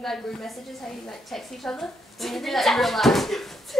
in like group messages, how you like text each other. We're gonna do that in real life.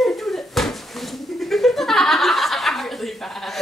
really bad.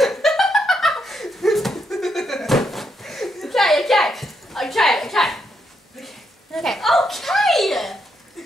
okay, okay, okay, okay, okay. Okay!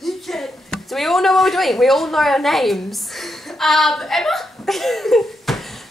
You can. So we all know what we're doing. We all know our names. Um, Emma?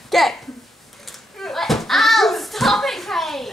Okay. Oh, stop it, Kate!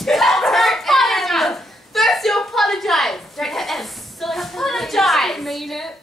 apologize! First you apologize! Don't have that silly apologize! mean it.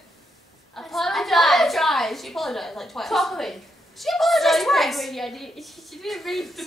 Apologize! Apologize. She apologized like twice. Properly. She apologized twice. Sorry, I did. She, she didn't mean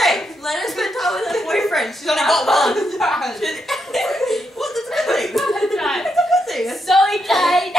Hey, let her spend time with her boyfriend. She's only got one. What's the thing? Apologize. What's the thing? Sorry, Kate!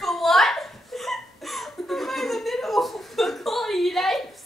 For what? in the middle. For calling you names?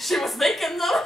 she was thinking though.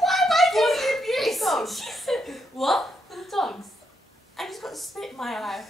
Why am I getting abused? She said, what? For the dogs. I just got spit in my eye.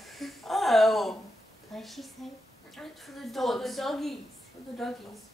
Oh. What did she say? It's for the For the dogs. doggies. For the doggies.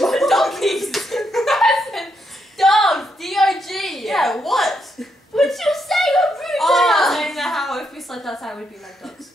What doggies? I said dogs. D-O-G. Yeah, what? What you say? What rude Oh, dogs? I know how if we slept outside we'd be like dogs.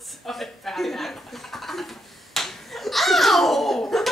so bad. Ow!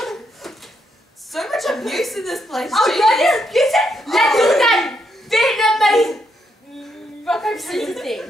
so much abuse in this place. Oh, Jesus. yeah, yeah, you said, let's do that Vietnamese mm, rock, paper, scissors thing.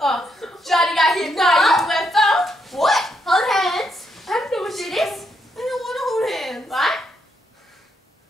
Oh, Johnny got hit by UFO. What? Hold hands. I don't know what it is. I don't want to hold hands. What?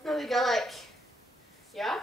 No, we go like, yeah.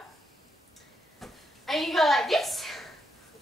And you go like this.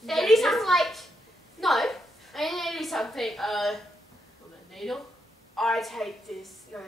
Then you do something like, no. And then you do something, uh, with a needle. I take this, no.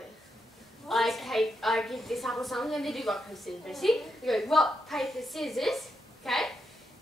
I take, I give this up or something, and they do rock, paper, scissors. But see, you go rock, paper, scissors, okay?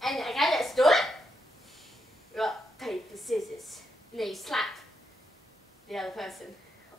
And okay, let's do it. Rock, paper, scissors. And then you slap the other person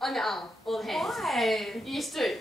on the arm or the hand. Why? You used to.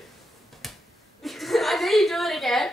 I then you do it again.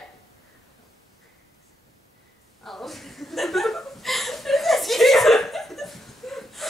Oh.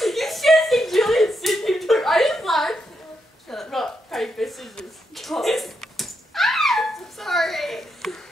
you should seen Julian Sydney do I Shut up. rock, paper, scissors. Ah! I'm sorry.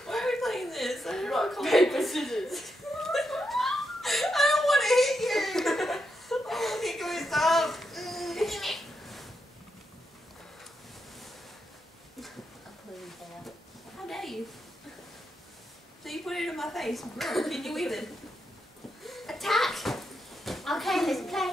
Why are we playing this? I don't rock, paper, scissors. I don't want to hit you. Oh, okay, can we stop? How dare you? So you put it in my face, bro. Can you even? Attack! Okay, let's play.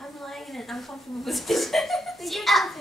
I'm lying in an uncomfortable position. Sit up.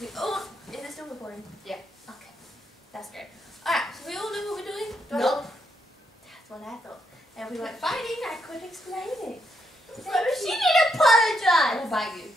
We- oh, is it still recording? Yeah. Okay, that's great. Alright, so we all know what we're doing? Do I- Nope. That's what I thought. And we went fighting, I couldn't explain it. But she didn't apologize. I will bite you.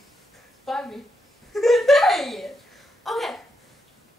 By me. hey! Okay.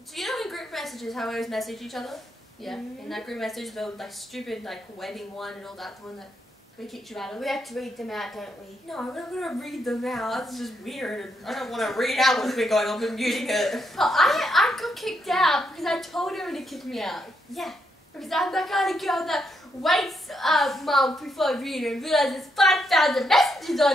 So you know in group messages how we always message each other? Yeah. In that group message, the like stupid like wedding one and all that, the one that we kicked you out of. We have to read them out, don't we? No, I'm not gonna read them out. That's just weird. I don't want to read out what's been going on. I've been muting it. Oh, I, I got kicked out because I told her to kick me out. Yeah. Because I'm that kind of girl that waits a month before reading and realizes 5,000 messages on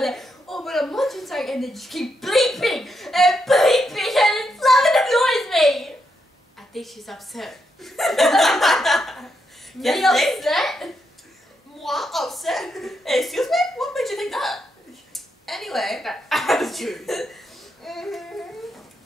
there. Oh, but I'm watching something and they just keep bleeping and bleeping and it's loving annoys me. I think she's upset. Me Yes, upset? Moi upset. Excuse me? What made you think that? Anyway. Attitude.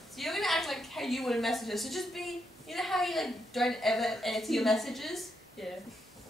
So you're gonna act like how you would message us. So just be, you know how you like don't ever answer your messages? Yeah.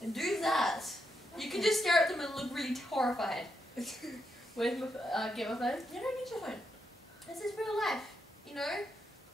And do that. You can just stare at them and look really horrified. Where's my, uh, get my phone? You don't need your phone. This is real life. You know?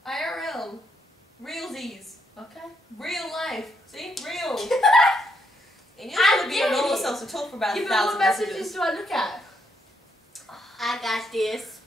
IRL. Realsies. Okay. Real life. See? Real. and you're I supposed to be your normal self, so talk for about Give a me what thousand messages messages. do I look at? I got this.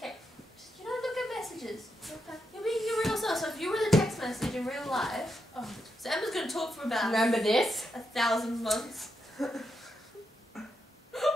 Just, you know, look at messages. Okay. You're being your real self. So if you were the text message in real life, Oh. so Emma's gonna talk for about Remember this? a thousand months.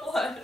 what?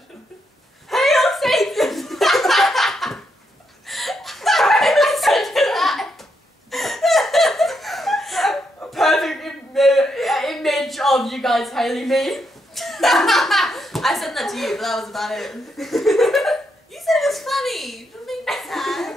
you guys hating me. I said that to you, but that was about it. you said it was funny. Don't make me sad.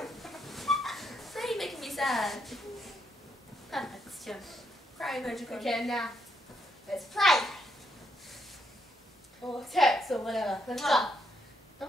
now you making me sad. That's true. Cry emoji. Okay, now let's play. Or text or whatever. Let's go. Huh. Huh?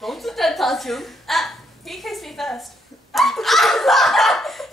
Don't do that, touch uh, He kissed me first.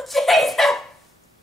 Jesus!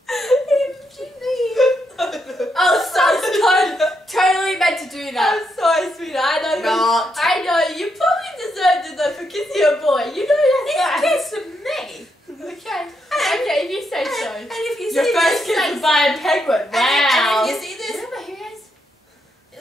He, kissed me. Oh, so totally, totally meant to do that. I'm sorry, sweetheart. I know Not. I know you probably deserved it though for kissing a boy. You know you that's kissed me. Okay. Okay, if you say so. And if you Your see first this, kiss was by a penguin. and, Wow. and if you see this, Remember, he has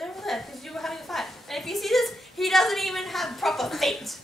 over there, because you were having a fight. And if you see this, he doesn't even have proper feet.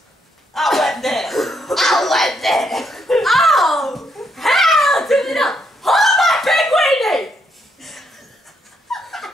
I went there. I went there. Oh! Hell! Turn it up! Hold my penguin!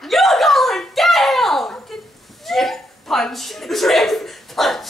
You're going down! Jif punch. Jif punch.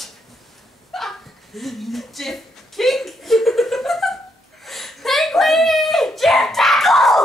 Jif King. Penguin! Jif tackle!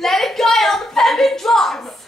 Let it go on the penguin drops!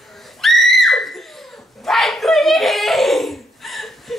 Penguin!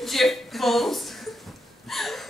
Jif balls.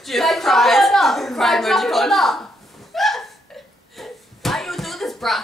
Jif Cry cries. up! Cry drop emoticon. it up! Why you do this, bruh?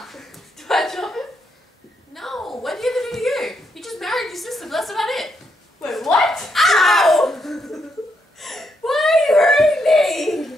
Do I drop it? No, what are you gonna do to you? You just married your sister, but that's about it. Wait, what? Ow! Why are you hurting me?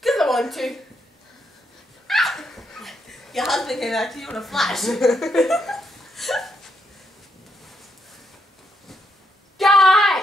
Because I want to. Your husband came back to you in a flash. Die!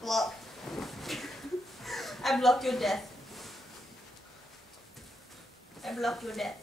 Block. I blocked your death. I blocked your death.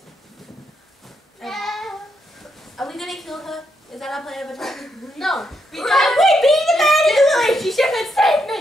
Are we gonna kill her? Is that our plan of attack? No. We Right, don't. wait, be the man in the relationship and save me!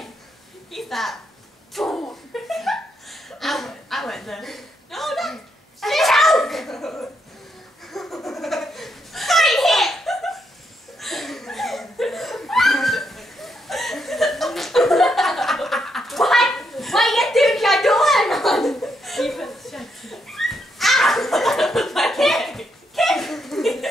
He's that. I went. I went there. No, no. ハハハハ!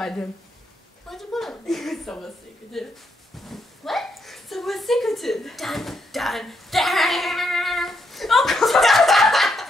Find him. Where'd you put him? Someone's secretive. What? Someone's secretive. Dun, dun, dun! Oh,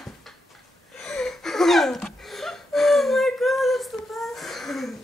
Oh my god, that's the best.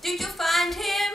Did you find him?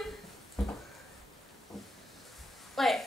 Wait.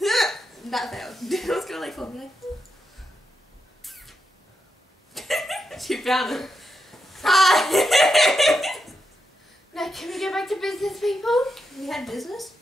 that failed. I was gonna like fall me like. she found him. had business?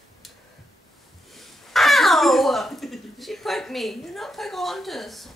Ow! she poked me. You not poke hunters.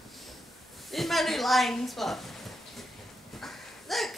In my new lying spot. Look,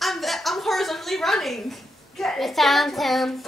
I'm I'm horizontally running. Get I found him.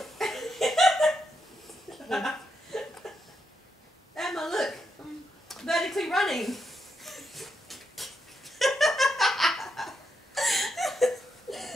Emma, look, I'm vertically running.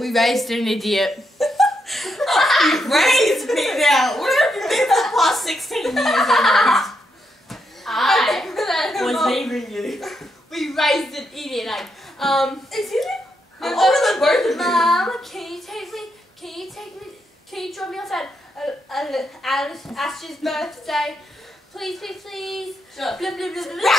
we raised an idiot. oh, raised no, no.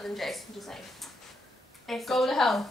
Cuter than Jace. I'm just saying. Go to hell.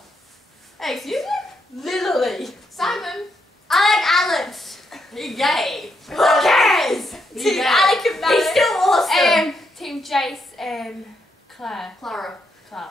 Hey, excuse me? Literally. Simon. I like Alex. You're gay. Who cares? Team gay. Alec and. He's still awesome. Um, Team Jace and Claire. Clara. Clara.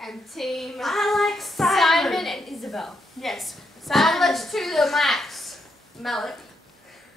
And Team I like Simon and Isabel. Yes. Alex to the max. Malec.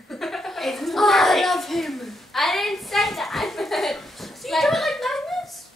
It's Oh, I love him. I didn't say that. So you do it like magnets?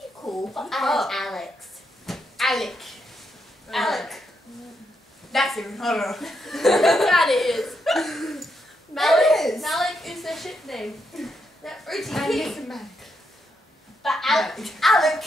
You're cool, but Oh. I like Alex. Alec. Alec. That's even harder. that it is. Malec. is. Malec is their ship name. That And OTP. it's Mac. But Alec. Alec.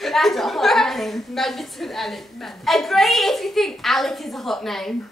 That's a hot name. Madness and Alec. Madness. Agree if you think Alec is a hot name.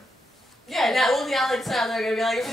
Yeah, now all the Alex out there are gonna be like,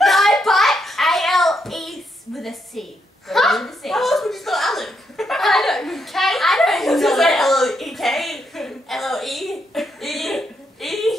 no, but A L E with a C. Huh? With a C. How else would you spell Alec? I don't. K. I don't Just know. like L O E K, L O E E E.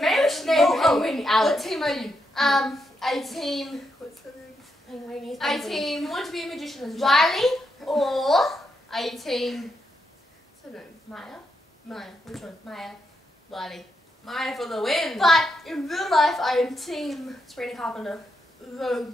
Maybe we should name Oh, Penguin team are you? Um, a team. What's the name? Penguin. A team You want to be a magician as a child? Riley or a team. What's her name? Maya. Maya. Which one? Maya. Riley. Maya for the win. But in real life, I am team Sabrina Carpenter. Ro-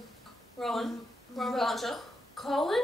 Rowan. Rowan Blanchard. Colin.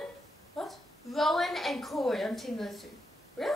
What? Rowan and Corey. I'm team those two. Really?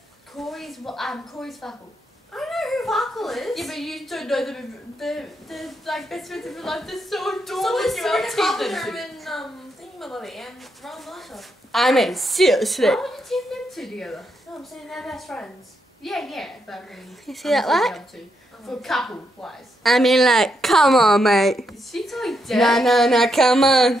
Corey's what? Um, Corey's Fackle. I know who Vakal is. Yeah, but you don't know them. They're, they're like best friends in real life. They're so adorable. so is You Sabrina are team Carpenter them two. and um Thingamabobby and Rowan Blanchard. I mean, seriously. Why would you team them two together? No, I'm saying they're best friends. Yeah, yeah, but I mean, You see I'm that teaming light? them. For couple wise. I mean, like, come on, mate. Is she telling No, no, no, come on.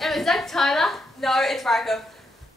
And is that Tyler? No, it's Riker.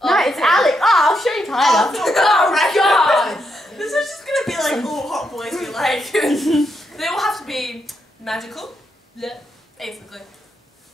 no, it's Alec. Oh, I'll show you Tyler. Oh, my God. This is just gonna be like all hot boys we like. they all have to be magical, Yeah. basically.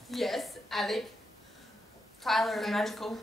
Yes, Alec. Tyler is magical.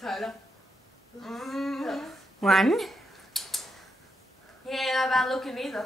Tyler. Mm-hmm. One. He ain't that bad looking either.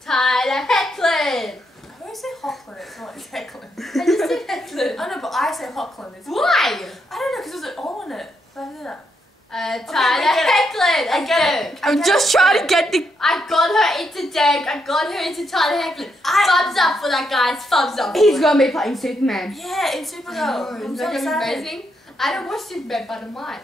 Tyler Hoechlin. I always say Hocklin, it's not it's Hoechlin. I just said Hoechlin. I know, but I say Hocklin. It's Why? I don't know, because there's an O in it. Why do that? Uh, Tyler I get Hoechlin. I get it. I'm just trying to get the. I got her into Dag. I got her into Tyler Hoechlin. I- Thumbs up for that, guys. Thumbs up. He's gonna be playing Superman. Yeah, in Supergirl. I'm Is so that excited. amazing? I don't watch Superman, but I might.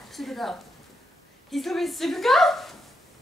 Supergirl. He's gonna be Supergirl?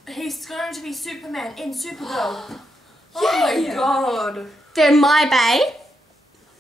He's going to be Superman in Supergirl. Yeah. oh my god. Then my bay.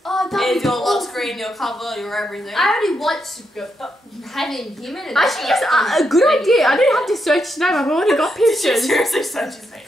Oh, that Here's was your lock screen, your cover, your everything. I already watched Supergirl, but having him in it. Actually, yes, a, a good idea. I didn't have to search his name. I've already got Did you pictures. seriously search his name?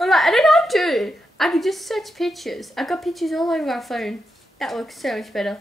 I'm like, I don't have to. I could just search pictures. I've got pictures all over my phone. That looks so much better.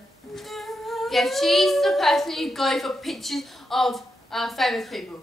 Yeah, she's the person who goes for pictures of uh, famous people.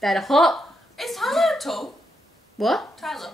That hot. Is Tyler tall? What? Tyler.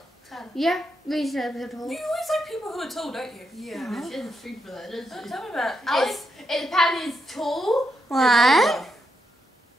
Yeah, reasonable. You always like people who are tall, don't you? Yeah, she has a freak for that, doesn't Oh, she? tell me about it. Alex. It's, it apparently is tall. What?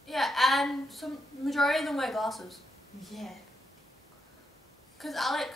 Yeah, and some majority of them wear glasses. Yeah. Cause Alec,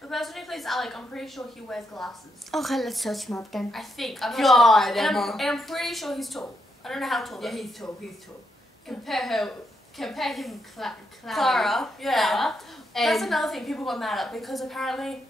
the person who plays Alec, I'm pretty sure he wears glasses. Okay, let's search him up then. I think. I'm not God, sure. And I'm, and I'm pretty sure he's tall. I don't know how tall. Yeah, though. he's tall. He's tall. Compare her. Compare him, with Cla- Clara. Clara. Yeah. Clara. That's another thing people got mad at because apparently,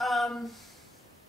um,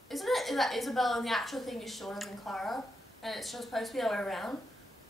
isn't it that Isabella and the actual thing is shorter than Clara, and it's just supposed to be the other way around?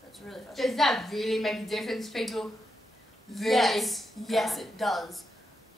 That's really frustrating. does that really make a difference, people? Really? Yes, yes, it does.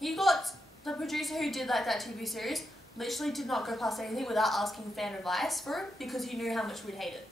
He got the producer who did like that TV series. Literally did not go past anything without asking fan advice for it because he knew how much we'd hate it.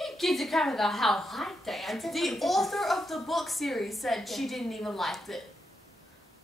Who gives a crap about how high they are? The author of the book series said she didn't even like it.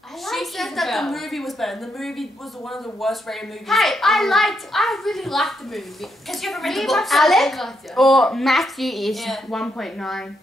I like she said that the movie was better. The movie was one of the worst rated movies. Hey, I liked. I really liked the movie. Because you haven't Me read the book. my Alec? really liked it. Or Matthew is Yeah. 1.9.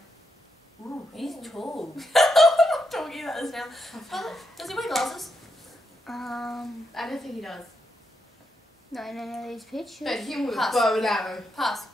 Ooh, he's tall. I'm talking about this now. But does he wear glasses? Um, I don't think he does. no, no, no, these pictures. But him with Pass. bow and arrow. Pass.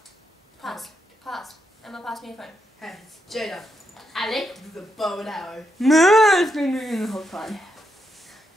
Pass. Pass. Emma, pass me a phone. Hey, Jada. Alec with a bow and arrow. No, it's been moving the whole time.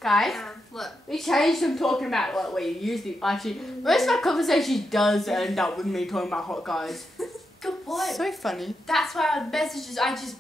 Guys, What? we changed from talking about what we usually actually. Most of our conversations does end up with me talking about hot guys. Good point. So funny. That's why our messages I just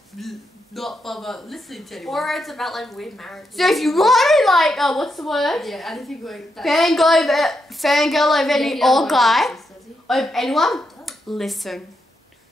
not bother listening to anymore. Or it's about like weird marriages. So if you want to like, uh, what's the word? yeah, I don't think we're that. Fangirl over, fangirl over Yeah, any old guy, glasses, over anyone, listen.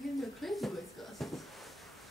He has no clue he wears glasses.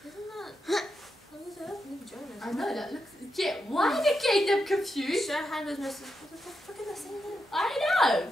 Isn't that? What is it? Jonas. I know that looks. Yeah, why are they getting them confused? Should I hand those messages? What the fuck is that saying then? I know.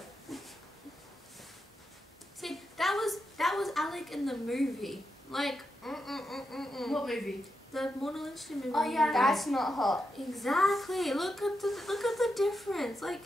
See, that was that was Alec in the movie. Like, mm mm mm mm mm. What movie? The Mona Lisa movie. Oh, yeah, That's not hot. Exactly. Look at the look at the difference. Like,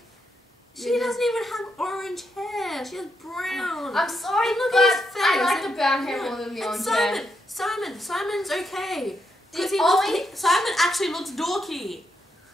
she Yeah. doesn't even have orange hair. She has brown. I'm sorry, And look but at his face. I like the brown hair Yeah. more than the And orange Simon, hair. Simon, Simon's okay. Because The he looks, only- he- Simon actually looks dorky.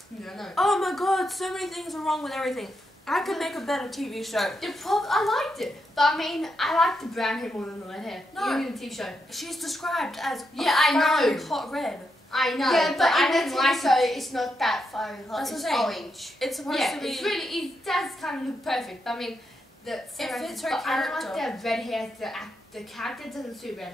No, no. Oh my god, so many things are wrong with everything. I could make a better TV show. The prob- I liked it, but I mean, I like the brown hair more than the red hair. No. Even in the TV show. She's described as Yeah, a I know. hot red. I know, yeah, but, but, I in didn't the like TV it. show, it's not that fiery hot. That's it's what orange. It's supposed Yeah, to be. it's really, it does kind of look perfect. But I mean, the It fits her but I don't character. like the red hair. The act, the character doesn't suit red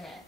hair.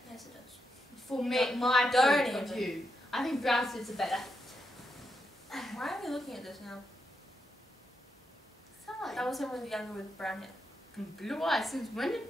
Yes, it does. For me, my Don't point of even. view, I think brown suits are better. Why are we looking at this now? Sorry. That was him with younger with brown hair. blue eyes. Since when did?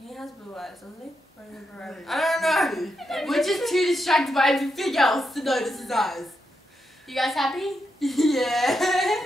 He has blue eyes, doesn't he? Or is it brown? I don't know. We're just too distracted by everything else to notice his eyes. You guys happy? Yeah.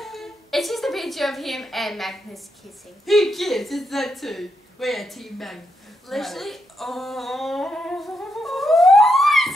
It's just a picture of him and Magnus kissing. Who gives? It's that too. We're a team man. Literally. Oh. is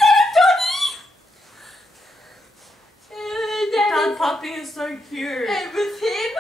that a That puppy is so cute. It was him.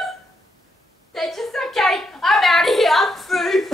They're just okay. I'm out of here. I'm through.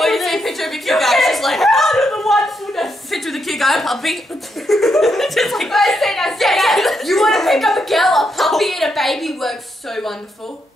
Wait, you see a picture of a cute guy? It's just like out of the wonderfulness. picture of the cute guy puppy. just like I say that. Yeah, yeah. You want to pick up a girl, a puppy, and a baby works so wonderful.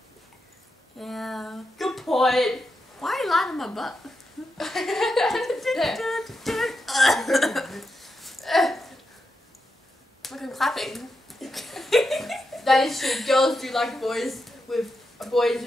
Yeah. Good point. Why are you lying on my butt? Look, I'm clapping. that is true. Girls do like boys with boys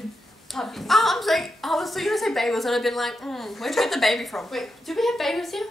puppies. Oh, I'm sorry. I was still gonna say babies, and I've been like, mm, where'd you get the baby from? Wait, do we have babies here?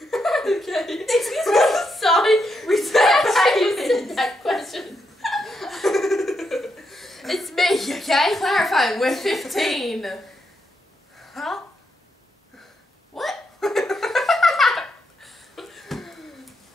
okay. Excuse me. Sorry, we said babies in that question. It's me, okay? Clarifying, we're 15. Huh? What?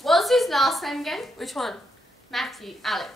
What's his last name again? Which one? Matthew. Alec.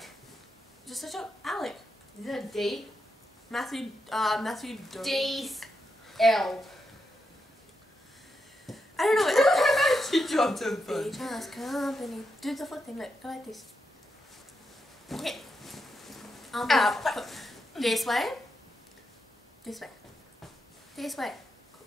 Just search up Alec. Is it a D? Matthew, uh, Matthew Doe. D L. I don't know what. she dropped her Beach House Company. Do the foot thing, look, go like this. Yeah. I'll move Ah, this way. This way. This way.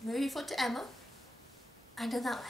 Move your foot to Emma. And then that way.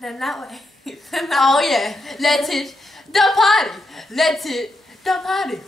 Then that way. then that Oh yeah, let's hit the party. Let's hit the party.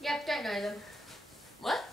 Yep, don't know them. What?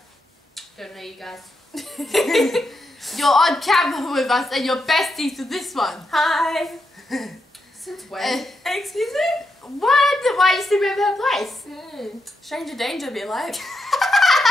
Don't know you guys. You're on camera with us and you're besties to this one. Hi. Since when? Excuse me? what? Why you still remember her place? Hmm. Stranger danger be like.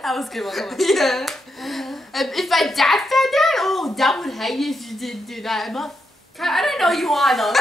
that was good one. Yeah. Um, if my dad found out, oh, dad would hate you if you didn't do that, Emma. I don't know you either.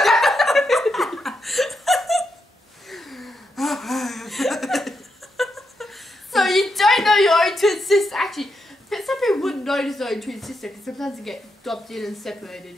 So you don't know your own twin sister. Actually, some people wouldn't notice their own twin sister because sometimes they get dropped in and separated.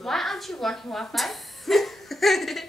Why aren't you working Wi-Fi?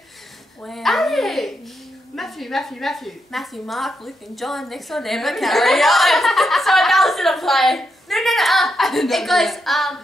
Well, Alex! Matthew, Matthew, Matthew. Matthew, Mark, Luke, and John. Next door neighbor. Carry on. so that was gonna play. No, no, no. Uh, I didn't know it goes. Um.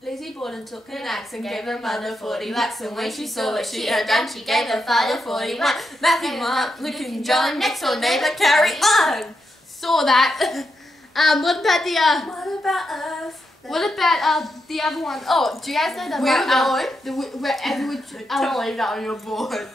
Lizzie Borden took an axe and gave her mother 40 whacks And when she saw what she had done, she gave her father forty 41 Matthew, Mark, Luke and John, next door neighbor, carry on! Saw that. um, what about the uh? What about us? What about uh the other one? Oh, do you guys know the Where one? Uh, the wh- where everyone. Don't leave that on your board.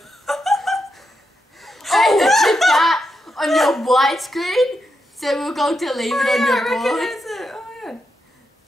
Oh, put that on your white screen. So we're going to leave Oh, it on yeah, I your board, recognize it. Oh, yeah.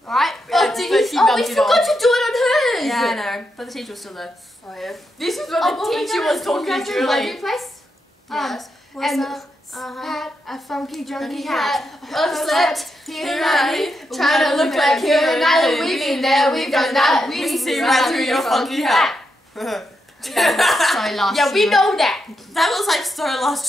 right? Oh, did you, oh, we forgot to do it on hers. Yeah, I know. But the teacher was still there. Oh yeah. This is what Oh, the teacher was talking to my place. Yes. Um, and Uh-huh. had a funky junky hat, hat. upset here Here and I trying to look like here and there. We've been there, we've done that. We see right through your funky hat. So last Yeah, we know that. That was like so last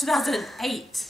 2008.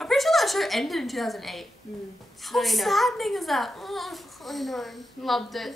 I'm pretty sure that show ended in 2008. Mm. How I know. saddening is that? Oh, I know. Loved it.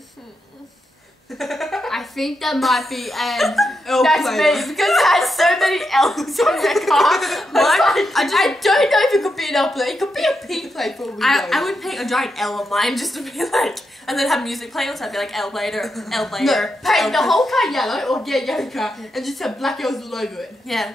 I think that might be um L that's player. me because it has so many L's on the car. Mine- I, I just- I don't know if it could be an L play. It could be a P play for we I. I would paint a giant L on mine just to be like, and then have music playing, so I'd be like L later, L no, later. paint the L- whole car yellow or get yellow car and just have black L's all over it. Yeah,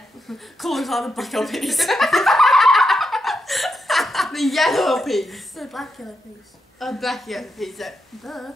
cool car the black LPs. The yellow piece. the black yellow piece. A black yellow piece. uh, Duh.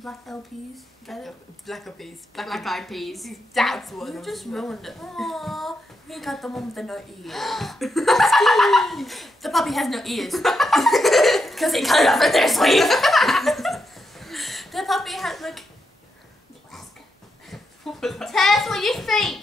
Black LPs. Get it? Black peas. Black, eyed peas. That's what You just about. ruined it. Aww, he got the one with the no ears. the puppy has no ears. Because he cut it off at their sleeve. the puppy has, like... What was that? Tell us what you think.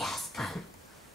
Oscar.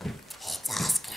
It's Oscar.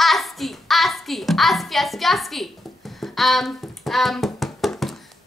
ASCII, ASCII, ASCII, ASCII, ASCII. Um, um,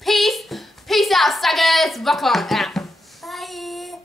peace, peace out, suckers. Rock on out. Bye.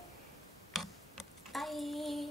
Bye.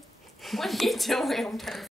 What are you doing? I'm trying to